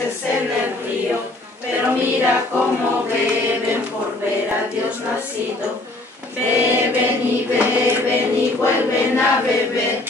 peces en el río, pero mira cómo beben por ver a Dios nacido. Beben y beben y vuelven a beber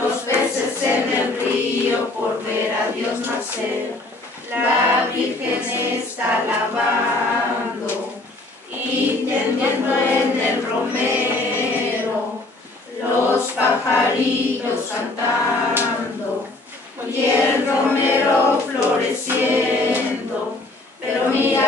los peces en el río por ver a Dios nacer. La Virgen está lavando y tendiendo en el romero los pajarillos cantando y el romero floreciendo.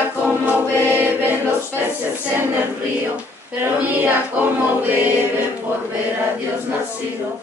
Mira cómo beben los peces en el río, pero mira cómo beben por ver a Dios nacido.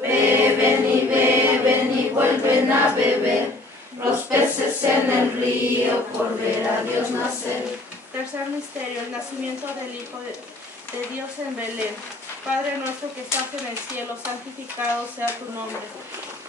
Beben y beben y vuelven a beber los peces en el río por ver a Dios nacer. Tercer misterio, el nacimiento del Hijo de, de Dios en Belén. Padre nuestro que estás en el cielo, santificado sea tu nombre.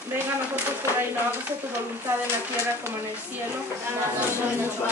Venga a nosotros tu reino, hágase tu voluntad en la tierra como en el cielo. Danos nuestro